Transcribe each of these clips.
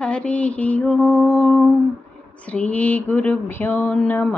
హరి ఓం శ్రీ గురుభ్యో నమ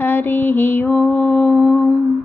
హరి ఓం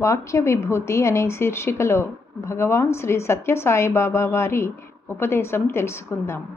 వాక్య విభూతి అనే శీర్షికలో భగవాన్ శ్రీ సత్య సాయిబాబా వారి ఉపదేశం తెలుసుకుందాం.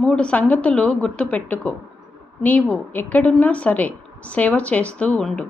మూడు సంగతులు గుర్తుపెట్టుకో. నీవు ఎక్కడున్నా సరే సేవ చేస్తూ ఉండు.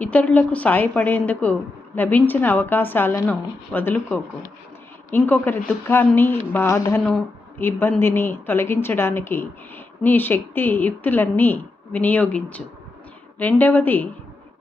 ఇతరులకు సాయపడేందుకు లభించిన అవకాశాలను వదులుకోకు. ఇంకొకరి దుఃఖాన్ని బాధను ఇబ్బందిని తొలగించడానికి నీ శక్తి యుక్తులన్నీ వినియోగించు. రెండవది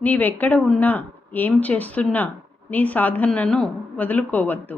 నీవెక్కడ ఉన్నా ఏం చేస్తున్నా నీ సాధనను వదులుకోవద్దు.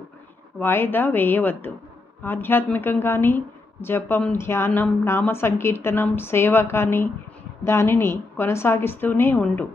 వాయిదా వేయవద్దు. ఆధ్యాత్మికం కానీ జపం ధ్యానం నామ సంకీర్తనం సేవ కానీ దానిని కొనసాగిస్తూనే ఉండు.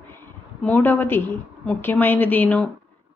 మూడవది ముఖ్యమైనదిను.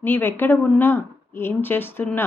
నీవెక్కడ ఉన్నా ఏం చేస్తున్నా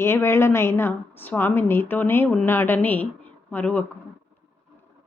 ఏ వేళనైనా స్వామి నీతోనే ఉన్నాడని మరువకు.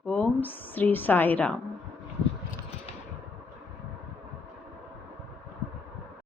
ఓం శ్రీ సాయిరామ్.